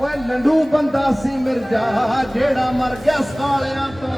ਓਏ ਲੰਡੂ ਬੰਦਾ ਸੀ ਮਿਰਜ਼ਾ, ਜਿਹੜਾ ਮਰ ਗਿਆ ਸਾਲਿਆਂ ਤੋਂ।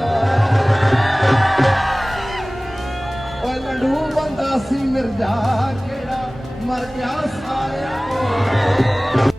ਓਏ ਲੰਡੂ ਬੰਦਾ ਸੀ ਮਿਰਜ਼ਾ, ਜਿਹੜਾ ਮਰ ਗਿਆ ਸਾਲਿਆਂ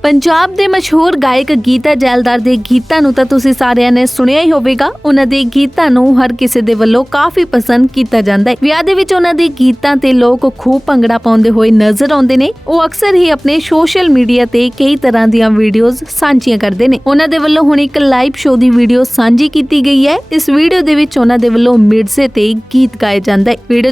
ਪੰਜਾਬ ਦੇ ਮਸ਼ਹੂਰ ਗਾਇਕ ਗੀਤਾ ਜੈਲਦਾਰ ਦੇ ਗੀਤਾਂ ਨੂੰ ਤਾਂ ਤੁਸੀਂ ਸਾਰਿਆਂ ਨੇ ਸੁਣਿਆ ਹੀ ਹੋਵੇਗਾ। ਉਹਨਾਂ ਦੇ ਗੀਤਾਂ ਨੂੰ ਹਰ ਕਿਸੇ ਦੇ ਵੱਲੋਂ ਕਾਫੀ ਪਸੰਦ ਕੀਤਾ ਜਾਂਦਾ ਹੈ। ਵਿਆਹ ਦੇ ਵਿੱਚ ਉਹਨਾਂ ਦੇ ਗੀਤਾਂ ਤੇ ਲੋਕ ਖੂਬ ਭੰਗੜਾ ਪਾਉਂਦੇ ਹੋਏ ਨਜ਼ਰ ਆਉਂਦੇ ਨੇ। ਉਹ ਅਕਸਰ ਹੀ ਆਪਣੇ ਸੋਸ਼ਲ ਮੀਡੀਆ ਤੇ ਕਈ ਤਰ੍ਹਾਂ ਦੀਆਂ ਵੀਡੀਓਜ਼ ਸਾਂਝੀਆਂ ਕਰਦੇ ਨੇ। ਉਹਨਾਂ ਦੇ ਵੱਲੋਂ ਹੁਣ ਇੱਕ ਲਾਈਵ ਸ਼ੋਅ ਦੀ ਵੀਡੀਓ ਸਾਂਝੀ ਕੀਤੀ ਗਈ ਹੈ। ਇਸ ਵੀਡੀਓ ਦੇ ਵਿੱਚ ਉਹਨਾਂ ਦੇ ਵੱਲੋਂ ਮਿਰਜ਼ੇ ਤੇ ਗੀਤ ਗਾਏ ਜਾਂਦਾ ਹੈ। ਵੀਡੀਓ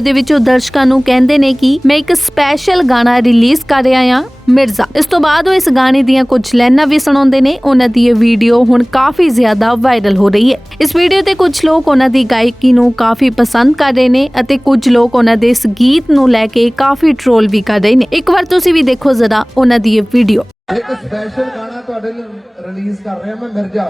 ਦੇ ਵਿੱਚ ਉਹ ਦਰਸ਼ਕਾਂ ਨੂੰ ਕਹਿੰਦੇ ਨੇ ਕਿ ਮੈਂ ਇੱਕ ਸਪੈਸ਼ਲ ਗਾਣਾ ਰਿਲੀਜ਼ ਕਰ ਰਿਹਾ ਹਾਂ ਮਿਰਜ਼ਾ। ਇਸ ਤੋਂ ਬਾਅਦ ਉਹ ਇਸ ਗਾਣੇ ਦੀਆਂ ਕੁਝ ਲਾਈਨਾਂ ਵੀ ਸੁਣਾਉਂਦੇ ਨੇ। ਉਹਨਾਂ ਦੀ ਇਹ ਵੀਡੀਓ ਹੁਣ ਕਾਫੀ ਜ਼ਿਆਦਾ ਵਾਇਰਲ ਹੋ ਰਹੀ ਹੈ। ਇਸ ਵੀਡੀਓ ਤੇ ਕੁਝ ਲੋਕ ਉਹਨਾਂ ਦੀ ਗਾਇਕੀ ਨੂੰ ਕਾਫੀ ਪਸੰਦ ਕਰ ਰਹੇ ਨੇ ਅਤੇ ਕੁਝ ਲੋਕ ਉਹਨਾਂ ਦੇ ਇਸ ਗੀਤ ਨੂੰ ਲੈ ਕੇ ਕਾਫੀ ਟ੍ਰੋਲ ਵੀ ਕਰ ਰਹੇ ਨੇ। ਇੱਕ ਵਾਰ ਤੁਸੀਂ ਵੀ ਦੇਖੋ ਜ਼ਰਾ ਉਹਨਾਂ ਦੀ ਇਹ ਵੀਡੀਓ। ਇੱਕ ਸਪੈਸ਼ਲ ਗਾਣਾ ਤੁਹਾਡੇ ਲਈ ਰਿਲੀਜ਼ ਕਰ ਰਿਹਾ ਮੈਂ, ਮਿਰਜ਼ਾ।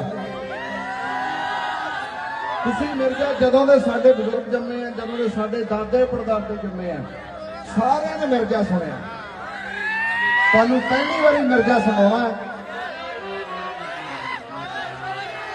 ਤੁਸੀਂ ਮਿਰਜ਼ਾ, ਜਦੋਂ ਦੇ ਸਾਡੇ ਬਜ਼ੁਰਗ ਜੰਮੇ ਆ, ਜਦੋਂ ਦੇ ਸਾਡੇ ਦਾਦੇ ਪੜਦਾਦੇ ਜੰਮੇ ਆ, ਸਾਰਿਆਂ ਨੇ ਮਿਰਜ਼ਾ ਸੁਣਿਆ। ਤੁਹਾਨੂੰ ਪਹਿਲੀ ਵਾਰੀ ਮਿਰਜ਼ਾ ਸੁਣਾਉਣਾ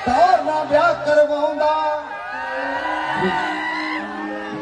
ਤੌਰ ਨਾ ਵਿਆਹ ਕਰਵਾਉਂਦਾ।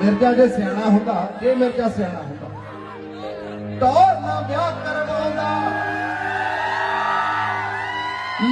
ਮਿਰਜ਼ਾ ਜੇ ਸਿਆਣਾ ਹੁੰਦਾ, ਜੇ ਮਿਰਜ਼ਾ ਸਿਆਣਾ ਹੁੰਦਾ। ਤੌਰ ਨਾ ਵਿਆਹ ਕਰਵਾਉਂਦਾ।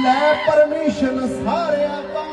ਲੈ ਪਰਮਿਸ਼ਨ ਸਾਰਿਆਂ ਤੋਂ।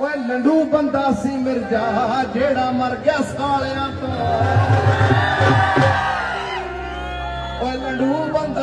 ਓਏ ਲੰਡੂ ਬੰਦਾ ਸੀ ਮਿਰਜ਼ਾ, ਜਿਹੜਾ ਮਰ ਗਿਆ ਸਾਲਿਆਂ ਤੋਂ।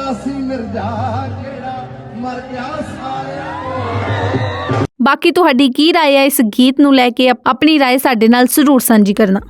ਸੀ ਮਿਰਜ਼ਾ ਜਿਹੜਾ ਮਰ ਗਿਆ ਸਾਲਿਆਂ ਤੋਂ ਬਾਕੀ ਤੁਹਾਡੀ ਕੀ رائے ਹੈ ਇਸ ਗੀਤ ਨੂੰ ਲੈ ਕੇ ਆਪ- ਆਪਣੀ رائے ਸਾਡੇ ਨਾਲ ਜ਼ਰੂਰ ਸਾਂਝੀ ਕਰਨਾ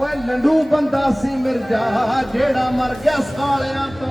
ਓਏ ਲੰਡੂ ਬੰਦਾ ਸੀ ਮਿਰਜ਼ਾ ਜਿਹੜਾ ਮਰ ਗਿਆ ਸਾਲਿਆਂ ਤੋਂ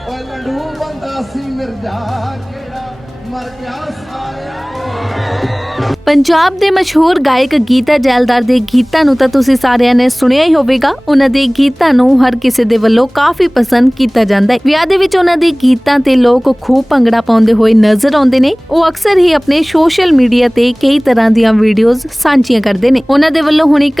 ਓਏ ਲੰਡੂ ਬੰਦਾ ਸੀ ਮਿਰਜ਼ਾ ਜਿਹੜਾ ਮਰ ਗਿਆ ਸਾਲਿਆਂ ਤੋਂ ਪੰਜਾਬ ਦੇ ਮਸ਼ਹੂਰ ਗਾਇਕ ਗੀਤਾ ਜੈਲਦਾਰ ਦੇ ਗੀਤਾਂ ਨੂੰ ਤਾਂ ਤੁਸੀਂ ਸਾਰਿਆਂ ਨੇ ਸੁਣਿਆ ਹੀ ਹੋਵੇਗਾ। ਉਹਨਾਂ ਦੇ ਗੀਤਾਂ ਨੂੰ ਹਰ ਕਿਸੇ ਦੇ ਵੱਲੋਂ ਕਾਫੀ ਪਸੰਦ ਕੀਤਾ ਜਾਂਦਾ ਹੈ। ਵਿਆਹ ਦੇ ਵਿੱਚ ਉਹਨਾਂ ਦੇ ਗੀਤਾਂ ਤੇ ਲੋਕ ਖੂਬ ਭੰਗੜਾ ਪਾਉਂਦੇ ਹੋਏ ਨਜ਼ਰ ਆਉਂਦੇ ਨੇ। ਉਹ ਅਕਸਰ ਹੀ ਆਪਣੇ ਸੋਸ਼ਲ ਮੀਡੀਆ ਤੇ ਕਈ ਤਰ੍ਹਾਂ ਦੀਆਂ ਵੀਡੀਓਜ਼ ਸਾਂਝੀਆਂ ਕਰਦੇ ਨੇ। ਉਹਨਾਂ ਦੇ ਵੱਲੋਂ ਹੁਣ ਇੱਕ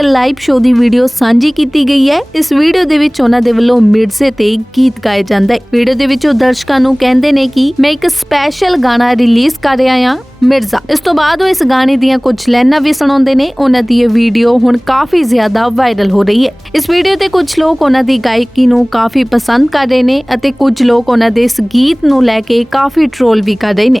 ਲਾਈਵ ਸ਼ੋਅ ਦੀ ਵੀਡੀਓ ਸਾਂਝੀ ਕੀਤੀ ਗਈ ਹੈ। ਇਸ ਵੀਡੀਓ ਦੇ ਵਿੱਚ ਉਹਨਾਂ ਦੇ ਵੱਲੋਂ ਮਿਰਜ਼ੇ ਤੇ ਗੀਤ ਗਾਏ ਜਾਂਦਾ ਹੈ। ਵੀਡੀਓ ਦੇ ਵਿੱਚ ਉਹ ਦਰਸ਼ਕਾਂ ਨੂੰ ਕਹਿੰਦੇ ਨੇ ਕਿ ਮੈਂ ਇੱਕ ਸਪੈਸ਼ਲ ਗਾਣਾ ਰਿਲੀਜ਼ ਕਰ ਰਿਹਾ ਹਾਂ ਮਿਰਜ਼ਾ। ਇਸ ਤੋਂ ਬਾਅਦ ਉਹ ਇਸ ਗਾਣੇ ਦੀਆਂ ਕੁਝ ਲਾਈਨਾਂ ਵੀ ਸੁਣਾਉਂਦੇ ਨੇ। ਉਹਨਾਂ ਦੀ ਇਹ ਵੀਡੀਓ ਹੁਣ ਕਾਫੀ ਜ਼ਿਆਦਾ ਵਾਇਰਲ ਹੋ ਰਹੀ ਹੈ। ਇਸ ਵੀਡੀਓ ਤੇ ਕੁਝ ਲੋਕ ਉਹਨਾਂ ਦੀ ਗਾਇਕੀ ਨੂੰ ਕਾਫੀ ਪਸੰਦ ਕਰ ਰਹੇ ਨੇ ਅਤੇ ਕੁਝ ਲੋਕ ਉਹਨਾਂ ਦੇ ਇਸ ਗੀਤ ਨੂੰ ਲੈ ਕੇ ਕਾਫੀ ਟ੍ਰੋਲ ਵੀ ਕਰ ਰਹੇ ਨੇ।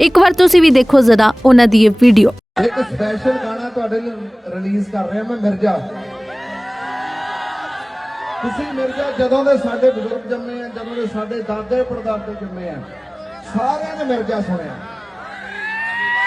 ਇੱਕ ਵਾਰ ਤੁਸੀਂ ਵੀ ਦੇਖੋ ਜ਼ਰਾ ਉਹਨਾਂ ਦੀ ਇਹ ਵੀਡੀਓ। ਇੱਕ ਸਪੈਸ਼ਲ ਗਾਣਾ ਤੁਹਾਡੇ ਲਈ ਰਿਲੀਜ਼ ਕਰ ਰਿਹਾ ਮੈਂ, ਮਿਰਜ਼ਾ। ਤੁਸੀਂ ਮਿਰਜ਼ਾ, ਜਦੋਂ ਦੇ ਸਾਡੇ ਬਜ਼ੁਰਗ ਜੰਮੇ ਆ, ਜਦੋਂ ਦੇ ਸਾਡੇ ਦਾਦੇ ਪੜਦਾਦੇ ਜੰਮੇ ਆ, ਸਾਰਿਆਂ ਨੇ ਮਿਰਜ਼ਾ ਸੁਣਿਆ।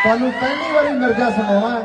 ਤੁਹਾਨੂੰ ਪਹਿਲੀ ਵਾਰੀ ਮਿਰਜ਼ਾ ਸੁਣਾਵਾਂ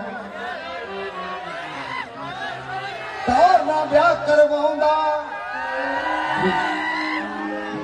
ਤੌਰ ਨਾ ਵਿਆਹ ਕਰਵਾਉਂਦਾ।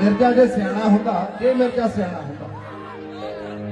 ਮਿਰਜ਼ਾ ਜੇ ਸਿਆਣਾ ਹੁੰਦਾ, ਜੇ ਮਿਰਜ਼ਾ ਸਿਆਣਾ ਹੁੰਦਾ।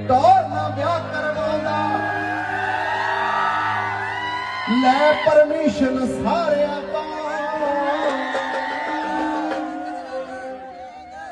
ਤੌਰ ਨਾ ਵਿਆਹ ਕਰਵਾਉਂਦਾ। ਲੈ ਪਰਮਿਸ਼ਨ ਸਾਰਿਆਂ ਤੋਂ।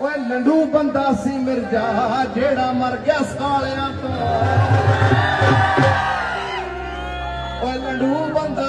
ਓਏ ਲੰਡੂ ਬੰਦਾ ਸੀ ਮਿਰਜ਼ਾ, ਜਿਹੜਾ ਮਰ ਗਿਆ ਸਾਲਿਆਂ ਤੋਂ।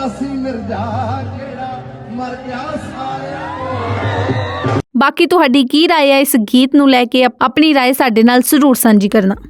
ਸੀ ਮਿਰਜ਼ਾ ਜਿਹੜਾ ਮਰ ਗਿਆ ਸਾਲਿਆਂ ਤੋਂ ਬਾਕੀ ਤੁਹਾਡੀ ਕੀ رائے ਹੈ ਇਸ ਗੀਤ ਨੂੰ ਲੈ ਕੇ ਆਪ- ਆਪਣੀ رائے ਸਾਡੇ ਨਾਲ ਜ਼ਰੂਰ ਸਾਂਝੀ ਕਰਨਾ